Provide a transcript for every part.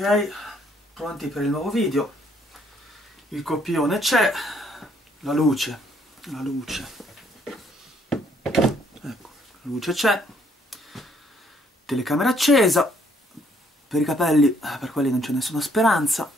Ok, pronti per il nuovo video. Il copione c'è, la luce, la luce. Ecco, la luce c'è. Telecamera accesa. Per i capelli, eh, per quelli non c'è nessuna speranza.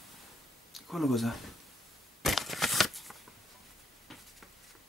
Quello cos'è?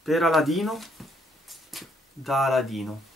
Per Aladino, da Aladino.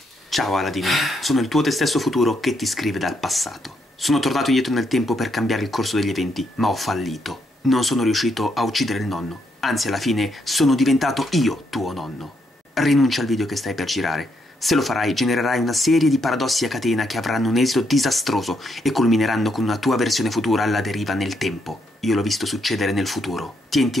Ciao Aladino, sono il tuo te stesso futuro che ti scrive dal passato. Sono tornato indietro nel tempo per cambiare il corso degli eventi, ma ho fallito. Non sono riuscito a uccidere il nonno. Anzi, alla fine sono diventato io tuo nonno. Rinuncia al video che stai per girare. Se lo farai, genererai una serie di paradossi a catena che avranno un esito disastroso e culmineranno con una tua versione futura alla deriva nel tempo. Io l'ho visto succedere nel futuro. Tienti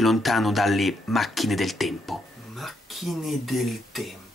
lontano dalle macchine del tempo. Macchine del tempo.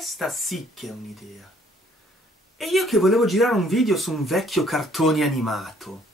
Questa sì che è un'idea. E io che volevo girare un video su un vecchio cartone animato.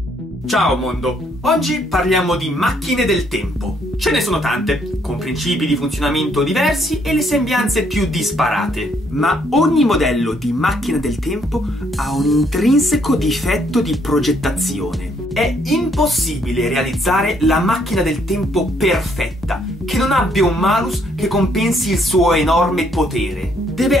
Ciao mondo! Oggi parliamo di macchine del tempo. Ce ne sono tante, con principi di funzionamento diversi e le sembianze più disparate. Ma ogni modello di macchina del tempo ha un intrinseco difetto di progettazione. È impossibile realizzare la macchina del tempo perfetta, che non abbia un malus che compensi il suo enorme potere. Deve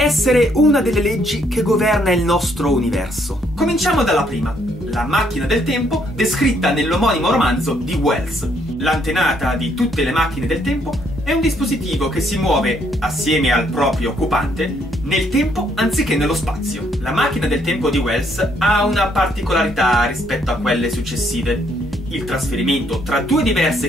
essere una delle leggi che governa il nostro universo. Cominciamo dalla prima la macchina del tempo descritta nell'omonimo romanzo di Wells. L'antenata di tutte le macchine del tempo è un dispositivo che si muove, assieme al proprio occupante, nel tempo anziché nello spazio. La macchina del tempo di Wells ha una particolarità rispetto a quelle successive. Il trasferimento tra due diverse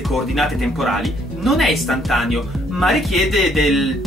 coordinate temporali non è istantaneo, ma richiede del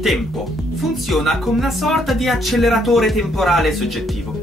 tempo. Funziona come una sorta di acceleratore temporale soggettivo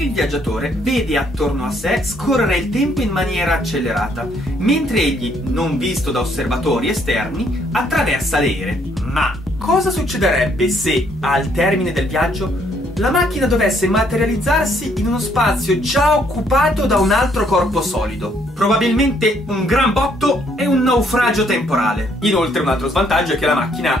il viaggiatore vede attorno a sé scorrere il tempo in maniera accelerata, mentre egli, non visto da osservatori esterni, attraversa le ere. Ma cosa succederebbe se, al termine del viaggio, la macchina dovesse materializzarsi in uno spazio già occupato da un altro corpo solido? Probabilmente un gran botto e un naufragio temporale. Inoltre un altro svantaggio è che la macchina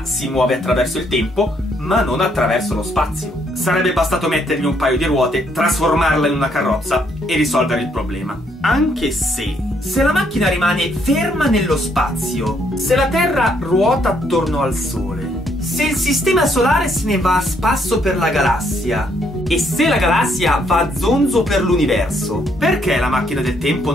si muove attraverso il tempo, ma non attraverso lo spazio. Sarebbe bastato mettergli un paio di ruote, trasformarla in una carrozza e risolvere il problema. Anche se, se la macchina rimane ferma nello spazio, se la Terra ruota attorno al Sole, se il sistema solare se ne va a spasso per la galassia, e se la galassia va a zonzo per l'universo, perché la macchina del tempo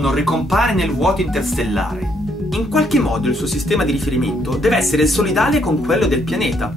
non ricompare nel vuoto interstellare? In qualche modo il suo sistema di riferimento deve essere solidale con quello del pianeta,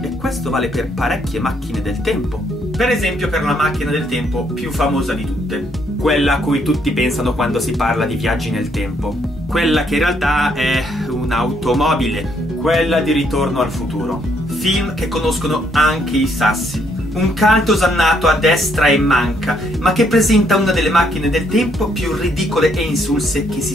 e questo vale per parecchie macchine del tempo. Per esempio per la macchina del tempo più famosa di tutte, quella a cui tutti pensano quando si parla di viaggi nel tempo. Quella che in realtà è un'automobile, quella di Ritorno al futuro. Film che conoscono anche i sassi. Un caldo osannato a destra e manca, ma che presenta una delle macchine del tempo più ridicole e insulse che si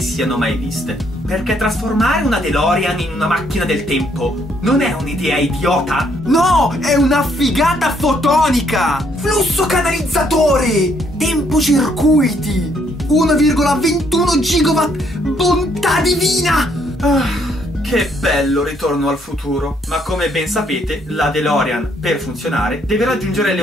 siano mai viste. Perché trasformare una DeLorean in una macchina del tempo non è un'idea idiota? No, è una figata fotonica! Flusso canalizzatore! Tempo circuiti! 1,21 gigawatt! Bontà divina! Ah. Che bello ritorno al futuro! Ma come ben sapete, la DeLorean, per funzionare, deve raggiungere le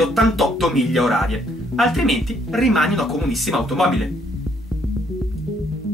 88 miglia orarie, altrimenti rimane una comunissima automobile.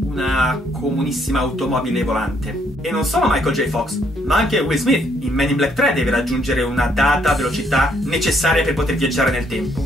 Una comunissima automobile volante. E non solo Michael J. Fox, ma anche Will Smith in Men in Black 3 deve raggiungere una data velocità necessaria per poter viaggiare nel tempo.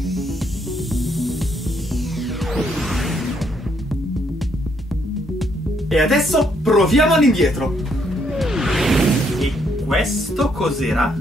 E adesso proviamo all'indietro! Questo cos'era?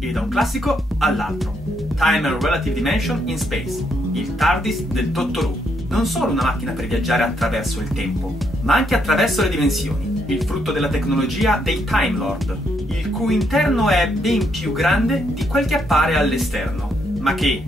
E da un classico all'altro. Time and Relative Dimension in Space, il TARDIS del Dottor Who. Non solo una macchina per viaggiare attraverso il tempo, ma anche attraverso le dimensioni. Il frutto della tecnologia dei Time Lord, il cui interno è ben più grande di quel che appare all'esterno, ma che,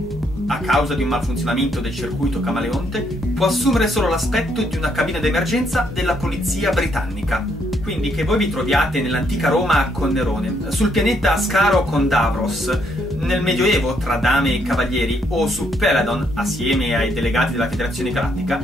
a causa di un malfunzionamento del circuito camaleonte, può assumere solo l'aspetto di una cabina d'emergenza della polizia britannica, quindi che voi vi troviate nell'antica Roma con Nerone, sul pianeta Ascaro con Davros, nel Medioevo tra dame e cavalieri o su Peladon assieme ai delegati della Federazione Galattica,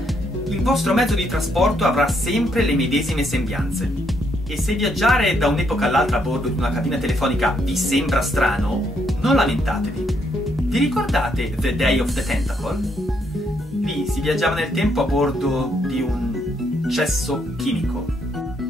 il vostro mezzo di trasporto avrà sempre le medesime sembianze. E se viaggiare da un'epoca all'altra a bordo di una cabina telefonica vi sembra strano, non lamentatevi. Vi ricordate The Day of the Tentacle? Lì si viaggiava nel tempo a bordo di un cesso chimico.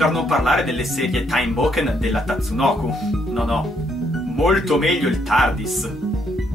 Per non parlare delle serie Time Boken della Tatsunoku. No, no, molto meglio il TARDIS.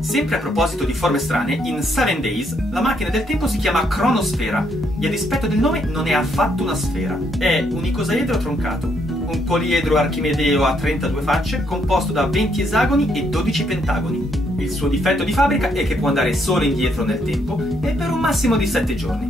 Sempre a proposito di forme strane, in Seven Days la macchina del tempo si chiama Cronosfera e a dispetto del nome non è affatto una sfera. È un icosaedro troncato, un poliedro archimedeo a 32 facce composto da 20 esagoni e 12 pentagoni. Il suo difetto di fabbrica è che può andare solo indietro nel tempo e per un massimo di 7 giorni.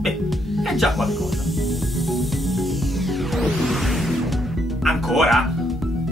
Beh, è già qualcosa. Ancora?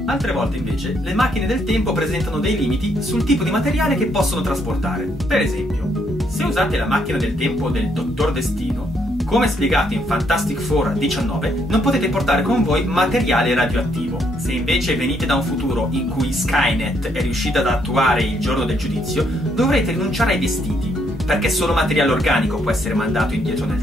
Altre volte invece le macchine del tempo presentano dei limiti sul tipo di materiale che possono trasportare. Per esempio, se usate la macchina del tempo del Dottor Destino, come spiegato in Fantastic Four 19, non potete portare con voi materiale radioattivo. Se invece venite da un futuro in cui Skynet è riuscita ad attuare il giorno del giudizio, dovrete rinunciare ai vestiti, perché solo materiale organico può essere mandato indietro nel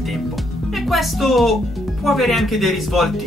tempo. E questo può avere anche dei risvolti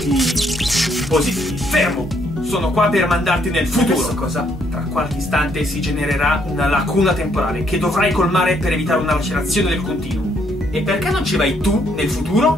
positivi. Fermo! Sono qua per mandarti nel futuro. Adesso cosa? Tra qualche istante si genererà una lacuna temporale che dovrai colmare per evitare una lacerazione del continuum. E perché non ci vai tu nel futuro?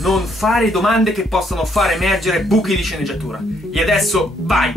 Non fare domande che possano far emergere buchi di sceneggiatura. E adesso vai!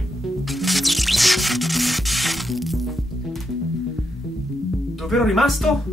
Dove ero rimasto?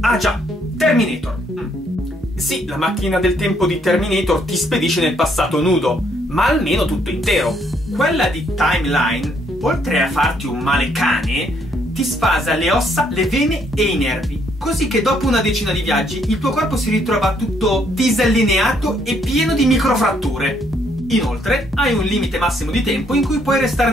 Ah già, Terminator. Mm. Sì, la macchina del tempo di Terminator ti spedisce nel passato nudo, ma almeno tutto intero. Quella di Timeline, oltre a farti un male cane, ti sfasa le ossa, le vene e i nervi. Così che dopo una decina di viaggi il tuo corpo si ritrova tutto disallineato e pieno di microfratture. Inoltre, hai un limite massimo di tempo in cui puoi restare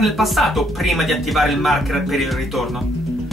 nel passato prima di attivare il marker per il ritorno,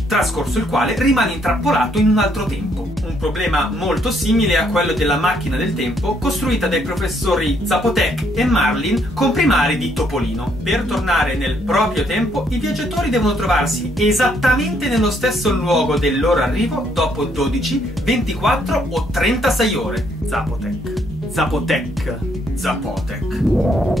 trascorso il quale rimani intrappolato in un altro tempo un problema molto simile a quello della macchina del tempo costruita dai professori Zapotec e Marlin comprimari di Topolino. Per tornare nel proprio tempo, i viaggiatori devono trovarsi esattamente nello stesso luogo del loro arrivo dopo 12, 24 o 36 ore. Zapotec. Zapotec. Zapotec.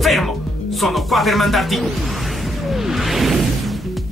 Fermo! Sono qua per mandarti...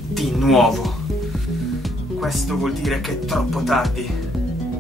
Di nuovo. Questo vuol dire che è troppo tardi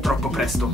troppo presto.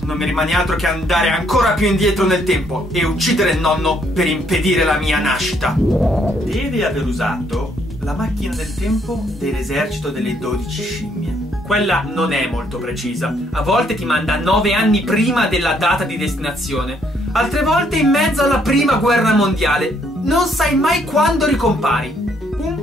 Non mi rimane altro che andare ancora più indietro nel tempo e uccidere il nonno per impedire la mia nascita. Deve aver usato la macchina del tempo dell'esercito delle 12 scimmie. Quella non è molto precisa. A volte ti manda 9 anni prima della data di destinazione, altre volte in mezzo alla prima guerra mondiale. Non sai mai quando ricompari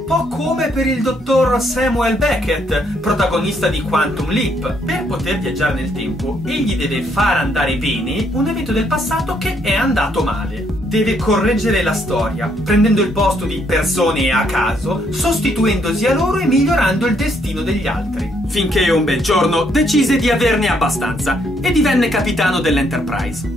po' come per il dottor Samuel Beckett, protagonista di Quantum Leap. Per poter viaggiare nel tempo, egli deve far andare bene un evento del passato che è andato male. Deve correggere la storia, prendendo il posto di persone a caso, sostituendosi a loro e migliorando il destino degli altri. Finché un bel giorno decise di averne abbastanza e divenne capitano dell'Enterprise.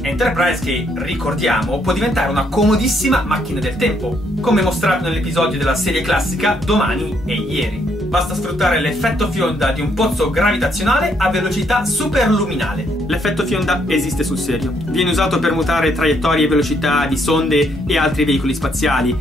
Enterprise che, ricordiamo, può diventare una comodissima macchina del tempo, come mostrato nell'episodio della serie classica Domani e Ieri. Basta sfruttare l'effetto fionda di un pozzo gravitazionale a velocità superluminale. L'effetto fionda esiste sul serio. Viene usato per mutare traiettorie e velocità di sonde e altri veicoli spaziali,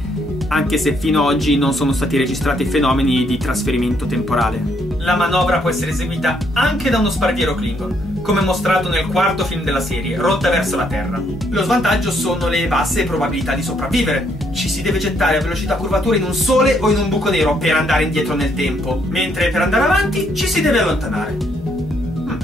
anche se fino ad oggi non sono stati registrati fenomeni di trasferimento temporale. La manovra può essere eseguita anche da uno sparviero Klingon, come mostrato nel quarto film della serie, Rotta verso la Terra. Lo svantaggio sono le basse probabilità di sopravvivere. Ci si deve gettare a velocità curvatura in un sole o in un buco nero per andare indietro nel tempo, mentre per andare avanti ci si deve allontanare. Hmm.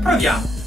Proviamo.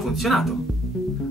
Funzionato.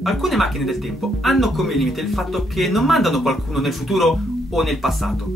Alcune macchine del tempo hanno come limite il fatto che non mandano qualcuno nel futuro o nel passato,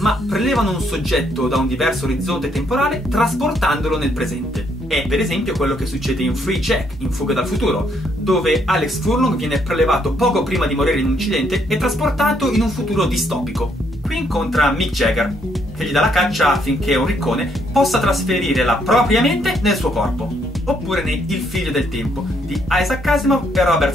ma prelevano un soggetto da un diverso orizzonte temporale trasportandolo nel presente. È per esempio quello che succede in Free Jack, in Fuga dal futuro, dove Alex Furlong viene prelevato poco prima di morire in un incidente e trasportato in un futuro distopico. Qui incontra Mick Jagger, che gli dà la caccia affinché un riccone possa trasferire la propria mente nel suo corpo. Oppure nei Il figlio del tempo di Isaac Asimov e Robert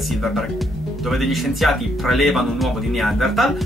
Silverberg, dove degli scienziati prelevano un uomo di Neanderthal,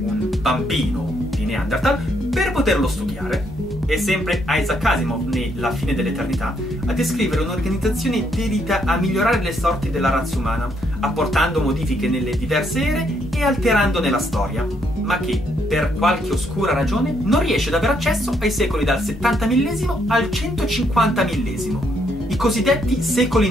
un bambino di Neanderthal, per poterlo studiare. E sempre Isaac Asimov, nella fine dell'eternità, a descrivere un'organizzazione dedita a migliorare le sorti della razza umana, apportando modifiche nelle diverse ere e alterandone la storia, ma che, per qualche oscura ragione, non riesce ad avere accesso ai secoli dal 70 millesimo al 150 millesimo, i cosiddetti secoli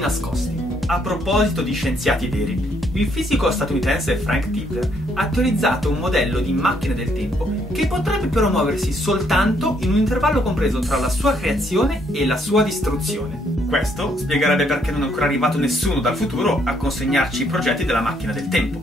nascosti. A proposito di scienziati veri, il fisico statunitense Frank Tipler ha teorizzato un modello di macchina del tempo che potrebbe però muoversi soltanto in un intervallo compreso tra la sua creazione e la sua distruzione. Questo spiegherebbe perché non è ancora arrivato nessuno dal futuro a consegnarci i progetti della macchina del tempo.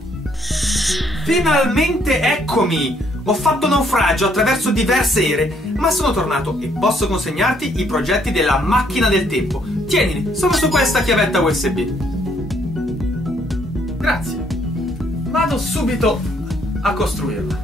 Finalmente eccomi! Ho fatto naufragio attraverso diverse ere, ma sono tornato e posso consegnarti i progetti della macchina del tempo. Tienili, sono su questa chiavetta USB. Grazie. Vado subito a costruirla.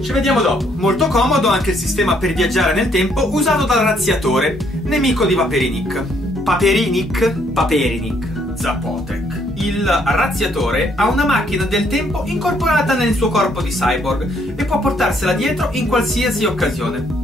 Ci vediamo dopo. Molto comodo anche il sistema per viaggiare nel tempo usato dal razziatore, nemico di Paperinik. Paperinik? Paperinik. Zapotek. Il razziatore ha una macchina del tempo incorporata nel suo corpo di cyborg e può portarsela dietro in qualsiasi occasione.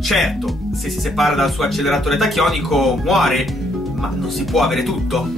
Certo, se si separa dal suo acceleratore tachionico muore, ma non si può avere tutto.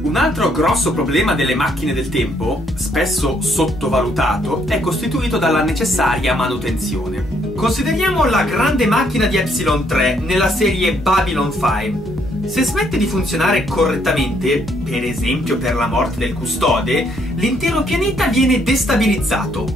Un altro grosso problema delle macchine del tempo, spesso sottovalutato, è costituito dalla necessaria manutenzione. Consideriamo la grande macchina di Epsilon 3 nella serie Babylon 5. Se smette di funzionare correttamente, per esempio per la morte del custode, l'intero pianeta viene destabilizzato.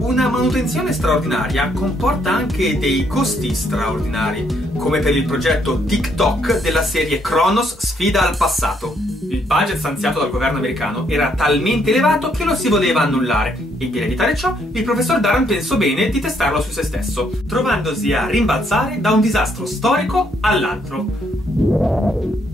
Una manutenzione straordinaria comporta anche dei costi straordinari, come per il progetto TikTok della serie Kronos Sfida al passato. Il budget stanziato dal governo americano era talmente elevato che lo si voleva annullare e per evitare ciò il professor Darren pensò bene di testarlo su se stesso, trovandosi a rimbalzare da un disastro storico all'altro.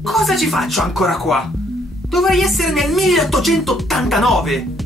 Cosa ci faccio ancora qua? Dovrei essere nel 1889!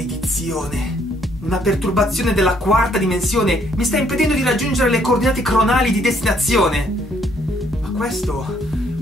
Maledizione! Una perturbazione della quarta dimensione mi sta impedendo di raggiungere le coordinate cronali di destinazione. Ma questo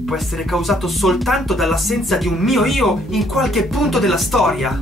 può essere causato soltanto dall'assenza di un mio io in qualche punto della storia.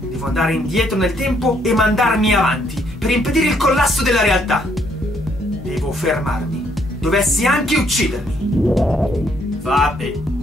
Devo andare indietro nel tempo e mandarmi avanti per impedire il collasso della realtà. Devo fermarmi. Dovessi anche uccidermi. Vabbè.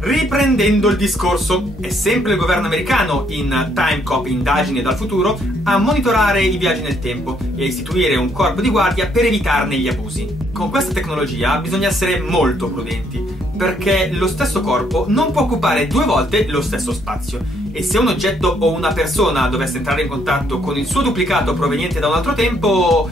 Riprendendo il discorso, è sempre il governo americano in Time Cop Indagini dal futuro a monitorare i viaggi nel tempo e a istituire un corpo di guardia per evitarne gli abusi. Con questa tecnologia bisogna essere molto prudenti perché lo stesso corpo non può occupare due volte lo stesso spazio e se un oggetto o una persona dovesse entrare in contatto con il suo duplicato proveniente da un altro tempo...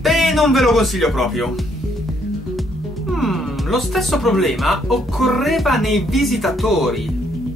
Beh, non ve lo consiglio proprio. Hmm, lo stesso problema occorreva nei visitatori.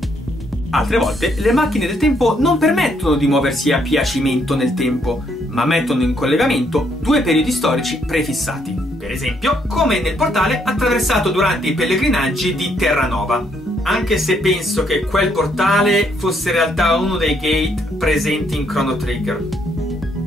Altre volte le macchine del tempo non permettono di muoversi a piacimento nel tempo, ma mettono in collegamento due periodi storici prefissati. Per esempio, come nel portale attraversato durante i pellegrinaggi di Terranova. Anche se penso che quel portale fosse in realtà uno dei gate presenti in Chrono Trigger.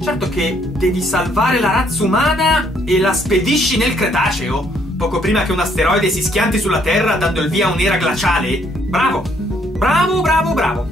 Certo che devi salvare la razza umana e la spedisci nel Cretaceo, poco prima che un asteroide si schianti sulla Terra dando il via a un'era glaciale. Bravo! Bravo, bravo, bravo!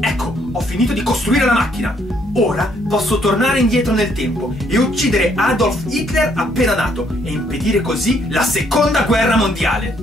Ecco, ho finito di costruire la macchina. Ora posso tornare indietro nel tempo e uccidere Adolf Hitler appena nato e impedire così la seconda guerra mondiale.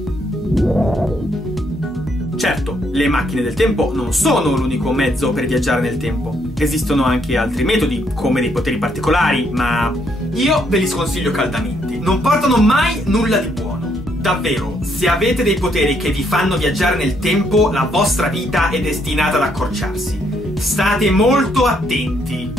Certo, le macchine del tempo non sono l'unico mezzo per viaggiare nel tempo. Esistono anche altri metodi, come dei poteri particolari, ma io ve li sconsiglio caldamente. Non portano mai nulla di buono. Davvero, se avete dei poteri che vi fanno viaggiare nel tempo, la vostra vita è destinata ad accorciarsi. State molto attenti.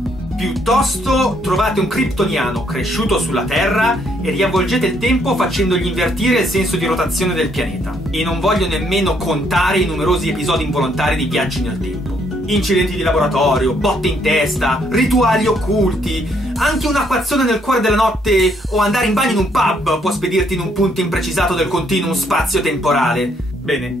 Piuttosto trovate un kryptoniano cresciuto sulla Terra e riavvolgete il tempo facendogli invertire il senso di rotazione del pianeta. E non voglio nemmeno contare i numerosi episodi involontari di viaggi nel tempo. Incidenti di laboratorio, botte in testa, rituali occulti, anche un acquazzone nel cuore della notte o andare in bagno in un pub può spedirti in un punto imprecisato del continuum spazio-temporale. Bene,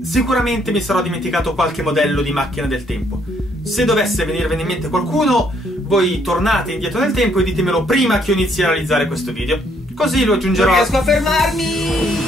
sicuramente mi sarò dimenticato qualche modello di macchina del tempo. Se dovesse venirvene in mente qualcuno, voi tornate indietro nel tempo e ditemelo prima che io inizi a realizzare questo video. Così lo aggiungerò... Non riesco a fermarmi!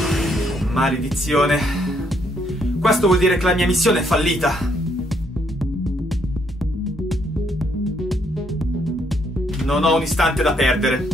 Maledizione. Questo vuol dire che la mia missione è fallita. Non ho un istante da perdere.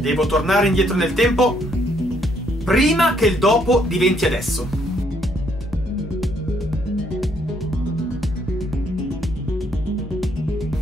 Devo tornare indietro nel tempo prima che il dopo diventi adesso.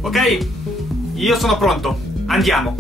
Ok? Io sono pronto. Andiamo.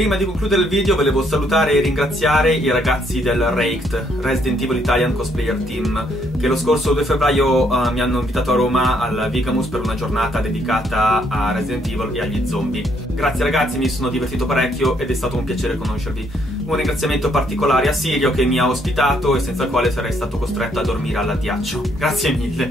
Prima di concludere il video volevo salutare e ringraziare i ragazzi del Raked, Resident Evil Italian Cosplayer Team, che lo scorso 2 febbraio uh, mi hanno invitato a Roma al Vigamus per una giornata dedicata a Resident Evil e agli zombie. Grazie ragazzi, mi sono divertito parecchio ed è stato un piacere conoscervi. Un ringraziamento particolare a Sirio che mi ha ospitato e senza il quale sarei stato costretto a dormire all'addiaccio. Grazie mille.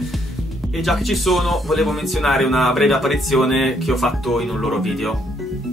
E già che ci sono, volevo menzionare una breve apparizione che ho fatto in un loro video.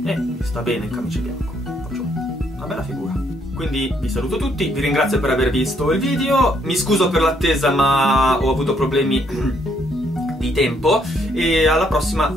Eh, sta bene in camice bianco. Faccio una bella figura. Quindi vi saluto tutti, vi ringrazio per aver visto il video, mi scuso per l'attesa ma ho avuto problemi di tempo e alla prossima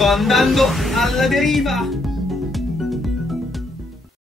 sto andando alla deriva!